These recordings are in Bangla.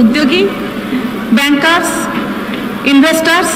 उद्योगी बैंकर्स इन्वेस्टर्स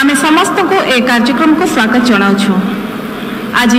आम समस्त को ए कार्यक्रम को स्वागत जनाऊु आज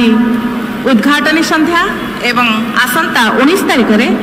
उद्घाटन संध्या एवं आसंता उन्नीस तारीख में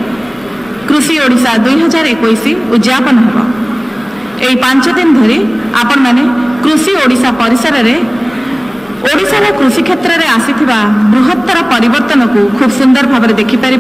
कृषि ओडा दुई हजार एक उद्यापन हो पांच दिन धरी आपण मैंने कृषि ओडा परिसर ओडार कृषि क्षेत्र में आसी बृहत्तर पर खूब सुंदर भाव देखिपारे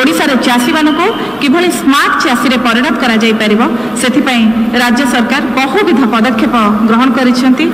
ଓଡ଼ିଶାର ଚାଷୀମାନଙ୍କୁ କିଭଳି ସ୍ମାର୍ଟ ଚାଷୀରେ ପରିଣତ କରାଯାଇପାରିବ ସେଥିପାଇଁ ରାଜ୍ୟ ସରକାର ବହୁବିଧ ପଦକ୍ଷେପ ଗ୍ରହଣ କରିଛନ୍ତି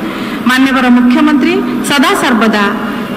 ମାନ୍ୟବର ମୁଖ୍ୟମନ୍ତ୍ରୀ ସଦାସର୍ବଦା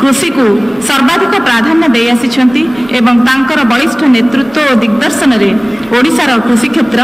କୃଷିକୁ ସର୍ବାଧିକ ପ୍ରାଧାନ୍ୟ ଦେଇ ଆସିଛନ୍ତି ଏବଂ ତାଙ୍କର ବଳିଷ୍ଠ ନେତୃତ୍ୱ ଓ ଦିଗ୍ଦର୍ଶନରେ ଓଡ଼ିଶାର କୃଷି କ୍ଷେତ୍ର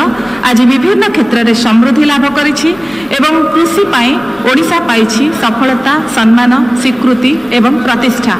ଆଜି ବିଭିନ୍ନ କ୍ଷେତ୍ରରେ ସମୃଦ୍ଧି ଲାଭ କରିଛି ଏବଂ କୃଷି ପାଇଁ ଓଡ଼ିଶା ପାଇଛି ସଫଳତା ସମ୍ମାନ ସ୍ୱୀକୃତି ଏବଂ ପ୍ରତିଷ୍ଠା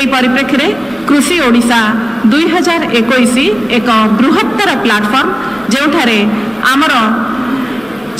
এই পরিপ্রেক্ষিতে କୃଷି ଓଡ଼ିଶା ଦୁଇ ହଜାର ଏକୋଇଶ ଏକ ବୃହତ୍ତର ପ୍ଲାଟଫର୍ମ ଯେଉଁଠାରେ ଆମର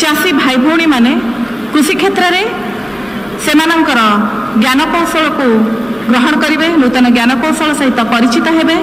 ଚାଷୀ ଭାଇ ଭଉଣୀମାନେ କୃଷି କ୍ଷେତ୍ରରେ ସେମାନଙ୍କର ଜ୍ଞାନକୌଶଳକୁ ଗ୍ରହଣ କରିବେ ନୂତନ ଜ୍ଞାନକୌଶଳ ସହିତ ପରିଚିତ ହେବେ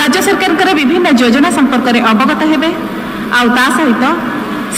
ରାଜ୍ୟ ସରକାରଙ୍କର ବିଭିନ୍ନ ଯୋଜନା ସମ୍ପର୍କରେ ଅବଗତ ହେବେ ଆଉ ତା ସହିତ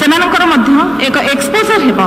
ସେମାନଙ୍କର ମଧ୍ୟ ଏକ ଏକ୍ସପୋଜର ହେବ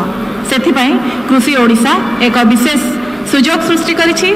ସେଥିପାଇଁ କୃଷି ଓଡ଼ିଶା ଏକ ବିଶେଷ ସୁଯୋଗ ସୃଷ୍ଟି କରିଛି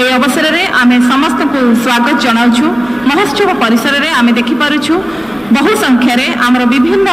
এই অবসরের আমি সমস্ত স্বাগত জনাওছু মহোৎসব পরিসরের আমি দেখিপারুছু বহু সংখ্যায় আমার বিভিন্ন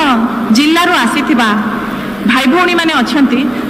জেলার আসি ভাই ভী মানে অস্ত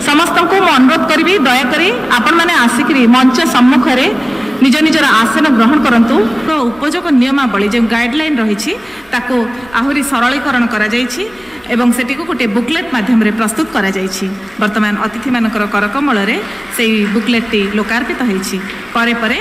সমস্ত মু অনুরোধ করবি দয়াকরি আপন মানে আসিক মঞ্চ সম্মুখে নিজ নিজের আসন গ্রহণ করতু উপযোগ নিয়মাবলী যে গাইডলাইন রয়েছে তাকে আহরি সরলীকরণ করা যাই ଏବଂ ସେଠିକୁ ଗୋଟିଏ ବୁକ୍ଲେଟ୍ ମାଧ୍ୟମରେ ପ୍ରସ୍ତୁତ କରାଯାଇଛି ବର୍ତ୍ତମାନ ଅତିଥିମାନଙ୍କର କରକମଳରେ ସେହି ବୁକ୍ଲେଟ୍ଟି ଲୋକାର୍ପିତ ହୋଇଛି ପରେ ପରେ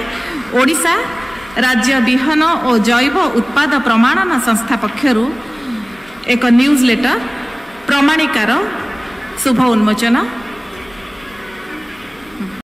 ଓଡ଼ିଶା ରାଜ୍ୟ ବିହନ ଓ ଜୈବ ଉତ୍ପାଦ ପ୍ରମାଣନ ସଂସ୍ଥା ପକ୍ଷରୁ ଏକ ନ୍ୟୁଜ୍ ଲେଟର୍ ପ୍ରମାଣିକାର ଶୁଭ ଉନ୍ମୋଚନ